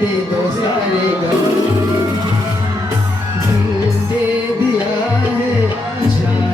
ते दिल दे दिया है जान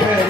कर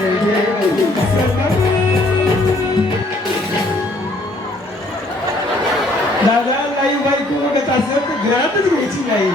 दादा नाही बायको बघत असेल तर घरातच घ्यायची नाही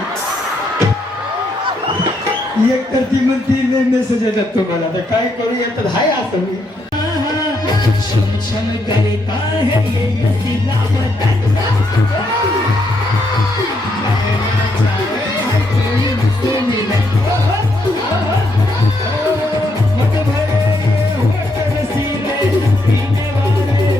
एक तर ती म्हणती मेसेज येतात तुम्हाला. तर काय करू? येतात हाय असं मी. छम करता है ये नसीला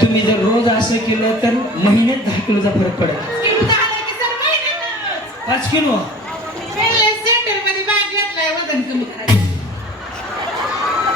तुम्ही जर रोज असं केलं तर महिन्यात दहा किलोचा फरक पडेल. पाच किलो.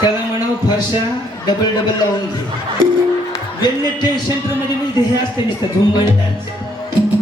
त्याला म्हणावं फरशा डबल डबल लावून घे. वेलनेस सेंटरमध्ये मी हे असते नुसतं झुंबण डान्स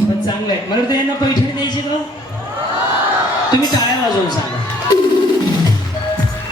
पण चांगलं आहे. मला तर यांना पैठणी द्यायची का? तुम्ही टाळ्या वाजवून सांगा.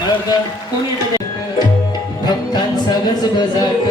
मला वाटतं कोणी येतं ते? भक्तांचा गज बजाट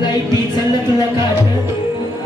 लाईटी चालत लकाट.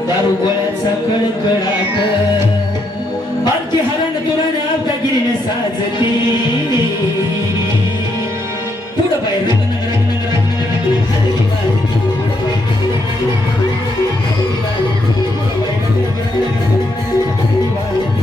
दारू गोळ्याचा कडकडाट. पालखी हरण तुरण आवतागिरीने साजती. पुढं पाय रंग रंग रंग रंग रंग रंग. हलकी बालकी. はい。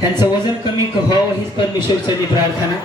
त्यांचं वजन कमी क- व्हावं हीच परमेश्वरची प्रार्थना.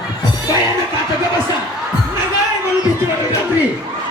काय ना काका ग बसा नगाय म्हणून भीती वाटत रात्री.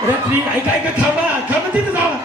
रात्री ऐका ऐका थांबा थांबा तिथे जावा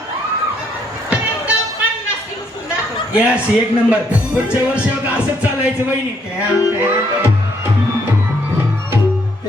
यस एक नंबर. पुढच्या वर्षी बघा असंच चालायचं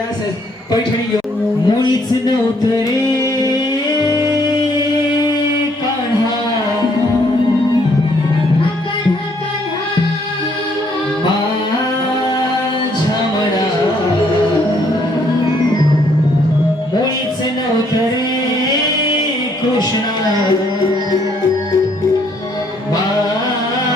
असं पैठणी घेऊ मुळीच नव्हतं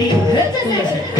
तुझ्यासाठी तुझ्यासाठी तुझ्यासाठी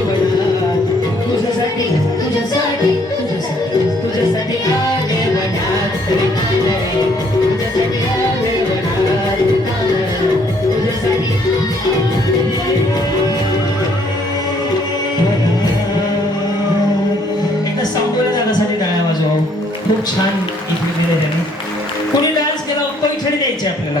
खूप छान इथे दिले त्यांनी कोणी डान्स केला पैठणी द्यायची आपल्याला.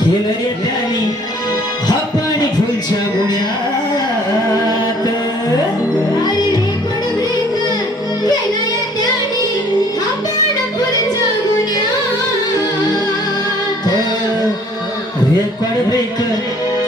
केलं रे त्याने. हा पाणी फुलच्या गुण्यात. रेकॉर्ड ब्रेकर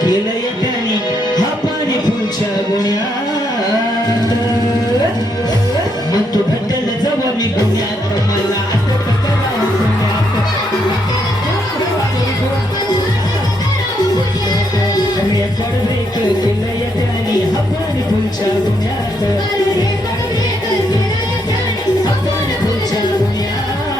केलं रे त्याने. हा पाणी फुलच्या गुण्यात. मग तू भेटेल जवळ मी गुण्यात मला. आठवत गुण्यात केलं रे त्याने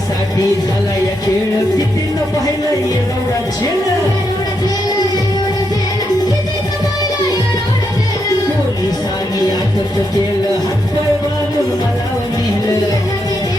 माझ्यासाठी झाला या खेळ. किती न पाहिलं? ये झेल. पोलिसांनी अटक केलं. हातपाय बांधून मला नेलं.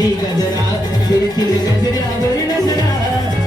ते सामंदी गजरा फिरतील गजऱ्यावर नजरा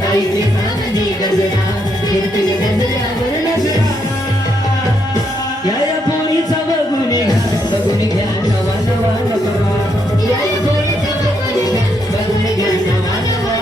पैके सामंदी गजरा फिरतील गजऱ्यावर नजरा। या या पोरीचा बघून घ्या बघून घ्या नवा नवा नकरा या या पोरीचा बघून घ्या बघून घ्या नवा नवा।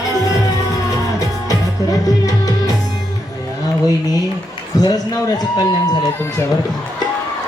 वहिनी खरंच नवऱ्याचं कल्याण झालंय तुमच्यावर.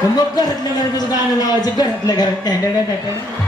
मग घरातल्या घरात गाणं लावायचं घरातल्या घरात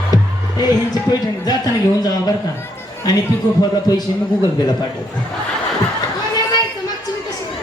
ए ह्यांची पैठणी जाताना घेऊन जावा बरं का. आणि पिको फॉरला पैसे मी गुगल पेला पाठवतो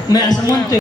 मी असं म्हणतोय.